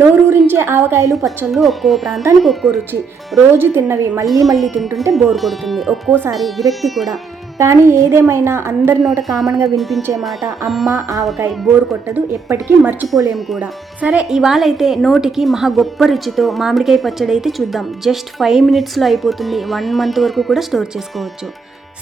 నోరూరించే ఆవకాయలు పచ్చళ్ళు ఒక్కో ప్రాంతానికి ఒక్కో రుచి. రోజు తిన్నవి మళ్ళీ మళ్ళీ తింటుంటే బోర్ కొడుతుంది. ఒక్కోసారి విరక్తి కూడా. కానీ ఏదేమైనా అందరి నోట కామన్గా వినిపించే మాట అమ్మ ఆవకాయ బోర్ కొట్టదు ఎప్పటికీ మర్చిపోలేము కూడా. సరే ఇవాళైతే నోటికి మహా గొప్ప రుచితో మామిడికాయ పచ్చడి అయితే చూద్దాం. జస్ట్ ఫైవ్ మినిట్స్లో అయిపోతుంది. వన్ మంత్ వరకు కూడా స్టోర్ చేసుకోవచ్చు.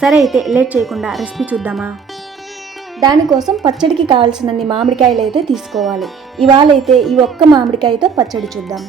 సరే అయితే లేట్ చేయకుండా రెసిపీ చూద్దామా? దానికోసం పచ్చడికి కావాల్సినన్ని మామిడికాయలు అయితే తీసుకోవాలి. ఇవాళైతే ఈ ఒక్క మామిడికాయతో పచ్చడి చూద్దాం.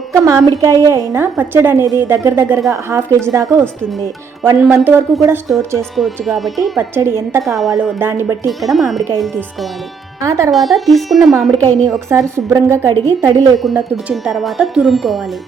ఒక్క మామిడికాయే అయినా పచ్చడి అనేది దగ్గర దగ్గరగా హాఫ్ కేజీ దాకా వస్తుంది. వన్ మంత్ వరకు కూడా స్టోర్ చేసుకోవచ్చు కాబట్టి పచ్చడి ఎంత కావాలో దాన్ని బట్టి ఇక్కడ మామిడికాయలు తీసుకోవాలి. ఆ తర్వాత తీసుకున్న మామిడికాయని ఒకసారి శుభ్రంగా కడిగి తడి లేకుండా తుడిచిన తర్వాత తురుముకోవాలి.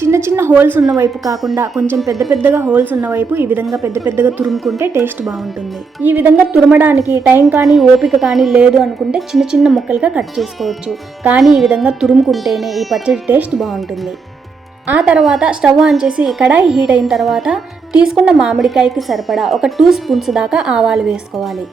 చిన్న చిన్న హోల్స్ ఉన్న వైపు కాకుండా కొంచెం పెద్ద పెద్దగా హోల్స్ ఉన్న వైపు ఈ విధంగా పెద్ద పెద్దగా తురుముకుంటే టేస్ట్ బాగుంటుంది. ఈ విధంగా తురమడానికి టైం కానీ ఓపిక కానీ లేదు అనుకుంటే చిన్న చిన్న ముక్కలుగా కట్ చేసుకోవచ్చు. కానీ ఈ విధంగా తురుముకుంటేనే ఈ పచ్చడి టేస్ట్ బాగుంటుంది. ఆ తర్వాత స్టవ్ ఆన్ చేసి కడాయి హీట్ అయిన తర్వాత తీసుకున్న మామిడికాయకి సరిపడా ఒక టూ స్పూన్స్ దాకా ఆవాలు వేసుకోవాలి.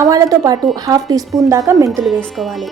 ఆవాలతో పాటు హాఫ్ టీ స్పూన్ దాకా మెంతులు వేసుకోవాలి.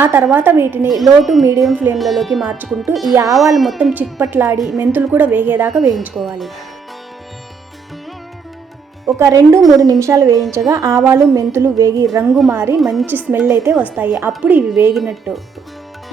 ఆ తర్వాత వీటిని లో టు మీడియం ఫ్లేమ్లలోకి మార్చుకుంటూ ఈ ఆవాలు మొత్తం చిక్పట్లాడి మెంతులు కూడా వేగేదాకా వేయించుకోవాలి. ఒక రెండు మూడు నిమిషాలు వేయించగా ఆవాలు మెంతులు వేగి రంగు మారి మంచి స్మెల్ అయితే వస్తాయి. అప్పుడు ఇవి వేగినట్టు.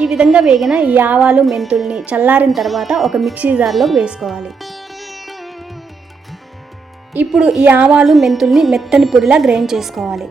ఈ విధంగా వేగిన ఈ ఆవాలు మెంతుల్ని చల్లారిన తర్వాత ఒక మిక్సీ జార్లోకి వేసుకోవాలి. ఇప్పుడు ఈ ఆవాలు మెంతుల్ని మెత్తని పొడిలా గ్రైండ్ చేసుకోవాలి.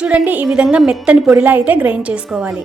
చూడండి ఈ విధంగా మెత్తని పొడిలా అయితే గ్రైండ్ చేసుకోవాలి.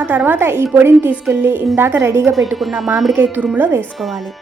ఆ తర్వాత ఈ పొడిని తీసుకెళ్ళి ఇందాక రెడీగా పెట్టుకున్న మామిడికాయ తురుములో వేసుకోవాలి.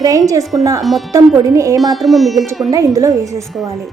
గ్రైండ్ చేసుకున్న మొత్తం పొడిని ఏమాత్రము మిగిల్చకుండా ఇందులో వేసేసుకోవాలి.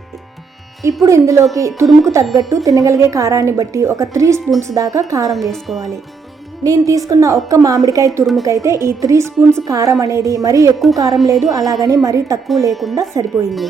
ఇప్పుడు ఇందులోకి తురుముకు తగ్గట్టు తినగలిగే కారాన్ని బట్టి ఒక త్రీ స్పూన్స్ దాకా కారం వేసుకోవాలి. నేను తీసుకున్న ఒక్క మామిడికాయ తురుముకైతే ఈ త్రీ స్పూన్స్ కారం అనేది మరీ ఎక్కువ కారం లేదు అలాగని మరీ తక్కువ లేకుండా సరిపోయింది.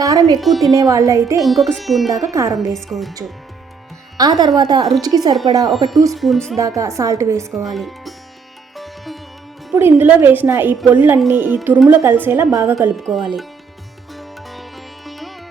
కారం ఎక్కువ తినే వాళ్ళు అయితే ఇంకొక స్పూన్ దాకా కారం వేసుకోవచ్చు. ఆ తర్వాత రుచికి సరిపడా ఒక టూ స్పూన్స్ దాకా సాల్ట్ వేసుకోవాలి. ఇప్పుడు ఇందులో వేసిన ఈ పొళ్ళన్నీ ఈ తురుములో కలిసేలా బాగా కలుపుకోవాలి.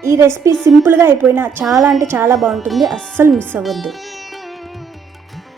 ఈ రెసిపీ సింపుల్గా అయిపోయినా చాలా అంటే చాలా బాగుంటుంది అస్సలు మిస్ అవ్వద్దు.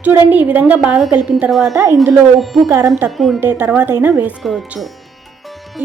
చూడండి ఈ విధంగా బాగా కలిపిన తర్వాత ఇందులో ఉప్పు కారం తక్కువ ఉంటే తర్వాత అయినా వేసుకోవచ్చు.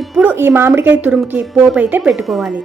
ఇప్పుడు ఈ మామిడికాయ తురుముకి పోపు అయితే పెట్టుకోవాలి.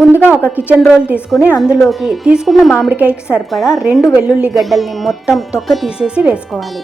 ముందుగా ఒక కిచెన్ రోల్ తీసుకుని అందులోకి తీసుకున్న మామిడికాయకి సరిపడా రెండు వెల్లుల్లి గడ్డల్ని మొత్తం తొక్క తీసేసి వేసుకోవాలి.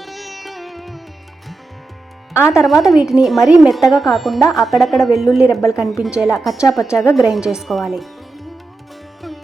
ఆ తర్వాత వీటిని మరీ మెత్తగా కాకుండా అక్కడక్కడ వెల్లుల్లి రెబ్బలు కనిపించేలా కచ్చాపచ్చాగా గ్రైండ్ చేసుకోవాలి.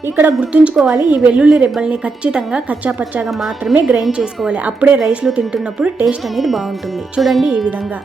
ఇక్కడ గుర్తుంచుకోవాలి ఈ వెల్లుల్లి రెబ్బల్ని ఖచ్చితంగా కచ్చా పచ్చాగా మాత్రమే గ్రైండ్ చేసుకోవాలి. అప్పుడే రైస్లో తింటున్నప్పుడు టేస్ట్ అనేది బాగుంటుంది. చూడండి ఈ విధంగా.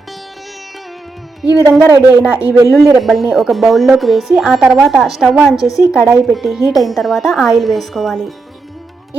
ఈ విధంగా రెడీ అయిన ఈ వెల్లుల్లి రెబ్బల్ని ఒక బౌల్లోకి వేసి ఆ తర్వాత స్టవ్ ఆన్ చేసి కడాయి పెట్టి హీట్ అయిన తర్వాత ఆయిల్ వేసుకోవాలి.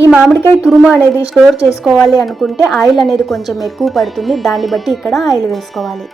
ఈ మామిడికాయ తురుము అనేది స్టోర్ చేసుకోవాలి అనుకుంటే ఆయిల్ అనేది కొంచెం ఎక్కువ పడుతుంది. దాన్ని బట్టి ఇక్కడ ఆయిల్ వేసుకోవాలి.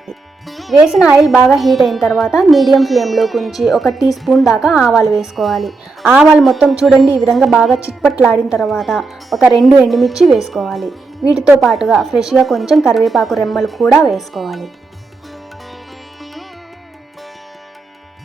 వేసిన ఆయిల్ బాగా హీట్ అయిన తర్వాత మీడియం ఫ్లేమ్లోకి ఉంచి ఒక టీ స్పూన్ దాకా ఆవాలు వేసుకోవాలి. ఆవాలు మొత్తం చూడండి ఈ విధంగా బాగా చిట్పట్లాడిన తర్వాత ఒక రెండు ఎండుమిర్చి వేసుకోవాలి. వీటితో పాటుగా ఫ్రెష్గా కొంచెం కరివేపాకు రెమ్మలు కూడా వేసుకోవాలి.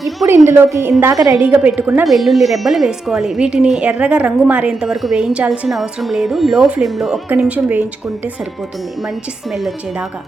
ఇప్పుడు ఇందులోకి ఇందాక రెడీగా పెట్టుకున్న వెల్లుల్లి రెబ్బలు వేసుకోవాలి. వీటిని ఎర్రగా రంగు మారేంత వరకు వేయించాల్సిన అవసరం లేదు. లో ఫ్లేమ్లో ఒక్క నిమిషం వేయించుకుంటే సరిపోతుంది. మంచి స్మెల్ వచ్చేదాకా.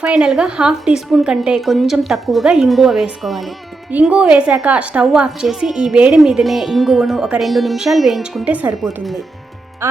ఫైనల్గా హాఫ్ టీ స్పూన్ కంటే కొంచెం తక్కువగా ఇంగువ వేసుకోవాలి. ఇంగువ వేశాక స్టవ్ ఆఫ్ చేసి ఈ వేడి మీదనే ఇంగువను ఒక రెండు నిమిషాలు వేయించుకుంటే సరిపోతుంది.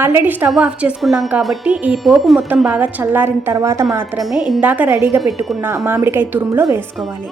ఆల్రెడీ స్టవ్ ఆఫ్ చేసుకున్నాం కాబట్టి ఈ పోపు మొత్తం బాగా చల్లారిన తర్వాత మాత్రమే ఇందాక రెడీగా పెట్టుకున్న మామిడికాయ తురుములో వేసుకోవాలి.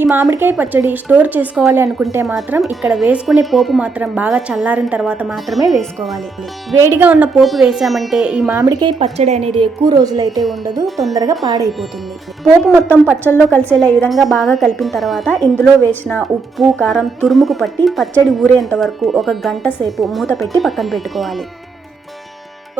ఈ మామిడికాయ పచ్చడి స్టోర్ చేసుకోవాలి అనుకుంటే మాత్రం ఇక్కడ వేసుకునే పోపు మాత్రం బాగా చల్లారిన తర్వాత మాత్రమే వేసుకోవాలి. వేడిగా ఉన్న పోపు వేసామంటే ఈ మామిడికాయ పచ్చడి అనేది ఎక్కువ రోజులైతే ఉండదు తొందరగా పాడైపోతుంది. పోపు మొత్తం పచ్చళ్ళలో కలిసేలా ఈ విధంగా బాగా కలిపిన తర్వాత ఇందులో వేసిన ఉప్పు కారం తురుముకు పట్టి పచ్చడి ఊరేంత వరకు ఒక గంట సేపు మూత పెట్టి పక్కన పెట్టుకోవాలి.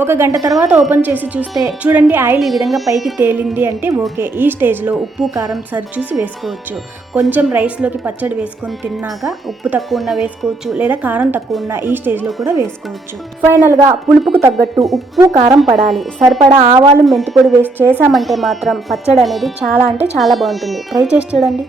ఒక గంట తర్వాత ఓపెన్ చేసి చూస్తే చూడండి ఆయిల్ ఈ విధంగా పైకి తేలింది అంటే ఓకే ఈ స్టేజ్లో ఉప్పు కారం సరి చూసి వేసుకోవచ్చు. కొంచెం రైస్లోకి పచ్చడి వేసుకొని తిన్నాక ఉప్పు తక్కువ ఉన్న వేసుకోవచ్చు లేదా కారం తక్కువ ఉన్న ఈ స్టేజ్లో కూడా వేసుకోవచ్చు. ఫైనల్గా పులుపుకు తగ్గట్టు ఉప్పు కారం పడాలి. సరిపడా ఆవాలు మెంతిపొడి వేసి చేసామంటే మాత్రం పచ్చడి అనేది చాలా అంటే చాలా బాగుంటుంది. ట్రై చేసి చూడండి.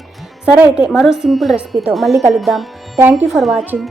సరే అయితే మరో సింపుల్ రెసిపీతో మళ్ళీ కలుద్దాం. Thank you for watching.